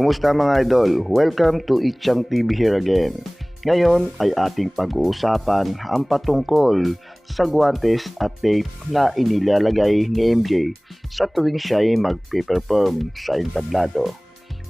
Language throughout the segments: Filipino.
Kumusta mga idol? Welcome to Itchang TV here again. Ngayon ay ating pag-uusapan ang patungkol sa guantes at tape na inilalagay ni MJ sa tuwing siya ay magpe-perform sa entablado.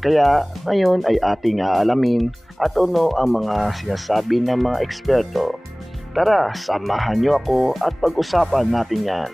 Kaya ngayon ay ating aalamin at ano ang mga sinasabi ng mga eksperto. Tara, samahan niyo ako at pag-usapan natin yan.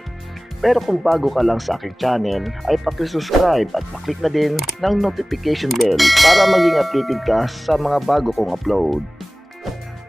Pero kung bago ka lang sa aking channel, ay pakisubscribe at paklik na din ng notification bell para maging updated ka sa mga bago kong upload.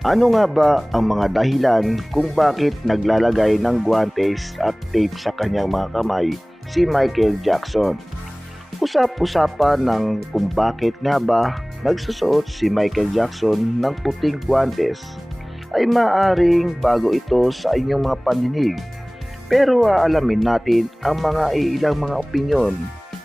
Ano nga ba ang mga dahilan kung bakit naglalagay ng guantes at tape sa kanyang mga kamay si Michael Jackson? Usap-usapan ng kung bakit nga ba nagsusuot si Michael Jackson ng puting guantes ay maaring bago ito sa inyong mga pandinig pero aalamin natin ang mga ilang mga opinyon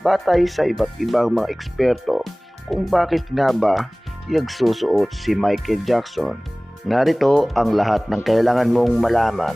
batay sa iba't ibang mga eksperto kung bakit nga ba nagsusuot si Michael Jackson. Narito ang lahat ng kailangan mong malaman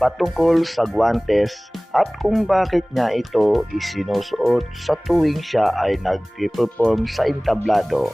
patungkol sa guantes at kung bakit niya ito isinusuot sa tuwing siya ay nag-perform sa entablado.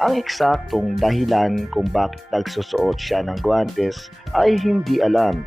Ang eksaktong dahilan kung bakit nagsusuot siya ng guantes ay hindi alam.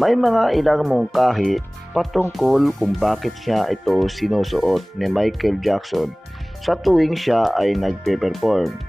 May mga ilang mungkahi patungkol kung bakit siya ito sinusuot ni Michael Jackson sa tuwing siya ay nagpe-perform.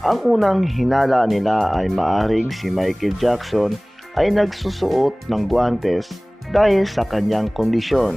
Ang unang hinala nila ay maaring si Michael Jackson ay nagsusuot ng guantes dahil sa kanyang kondisyon.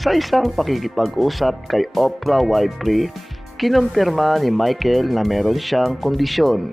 Sa isang pakikipag-usap kay Oprah Winfrey, kinumpirma ni Michael na meron siyang kondisyon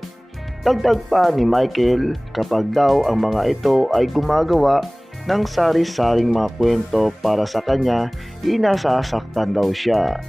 Dagdag pa ni Michael kapag daw ang mga ito ay gumagawa ng sari-saring mga kwento para sa kanya, inasasaktan daw siya.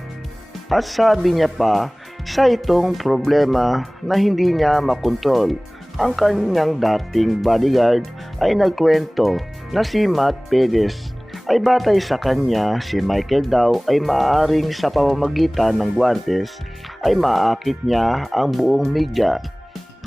At sabi niya pa, isa itong problema na hindi niya makontrol. Ang kanyang dating bodyguard ay nagkwento na si Matt Perez ay batay sa kanya si Michael daw ay maaaring sa pamamagitan ng guantes ay maakit niya ang buong media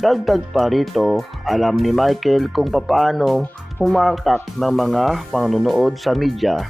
Dagdag pa rito, alam ni Michael kung papaano humatak ng mga panonood sa media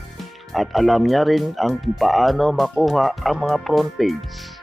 at alam niya rin ang paano makuha ang mga front page.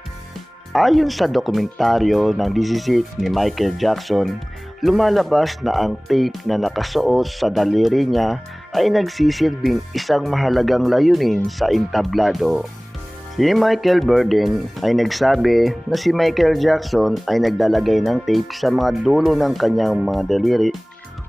Ayon sa dokumentaryo ng DCC ni Michael Jackson, lumalabas na ang tape na nakasuot sa daliri niya ay nagsisilbing isang mahalagang layunin sa entablado. Si Michael Burden ay nagsabi na si Michael Jackson ay naglalagay ng tape sa mga dulo ng kanyang mga daliri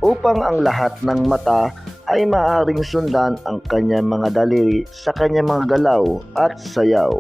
upang ang lahat ng mata ay maaaring sundan ang kanyang mga daliri sa kanyang mga galaw at sayaw.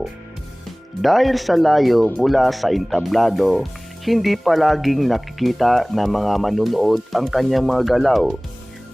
Dahil sa layo mula sa entablado, hindi palaging nakikita ng mga manunood ang kanyang mga galaw.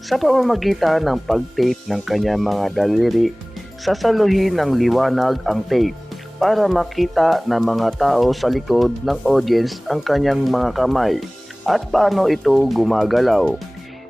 Sa pamamagitan ng pag-tape ng kanyang mga daliri sasaluhin ng liwanag ang tape para makita ng mga tao sa likod ng audience ang kanyang mga kamay at paano ito gumagalaw.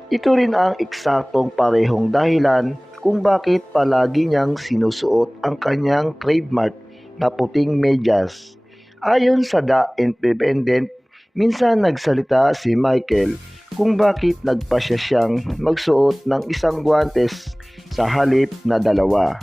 Ito rin ang eksaktong parehong dahilan kung bakit palagi niyang sinusuot ang kanyang trademark na puting medyas. Ayon sa The Independent, minsan nagsalita si Michael kung bakit nagpasya siyang magsuot ng isang guantes sa halip na dalawa.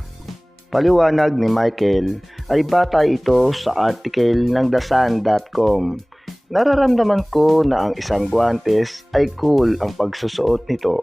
Paliwanag ni Michael ay batay ito sa article ng thesun.com. Nararamdaman ko na ang isang guantes ay cool ang pagsusuot nito.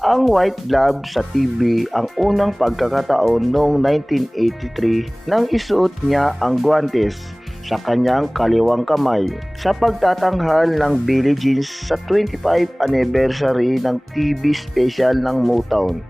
Ang white glove sa TV ang unang pagkakataon noong 1983 nang isuot niya ang guantes sa kanyang kaliwang kamay sa pagtatanghal ng Billie Jeans sa 25th anniversary ng TV special ng Motown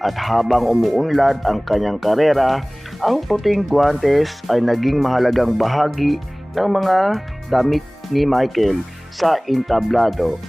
at habang umuunlad ang kanyang karera, ang puting guantes ay naging mahalagang bahagi ng mga damit ni Michael sa entablado.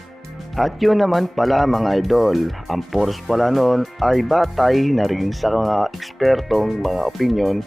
At yun naman pala mga idol, ang force pala nun ay batay na rin sa mga ekspertong mga opinion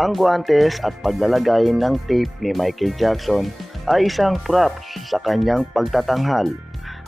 ang guantes at paglalagay ng tape ni Michael Jackson ay isang props sa kanyang pagtatanghal.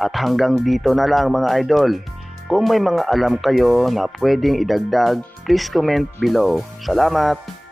At hanggang dito na lang mga idol. Kung may mga alam kayo na pwedeng idagdag, please comment below. Salamat!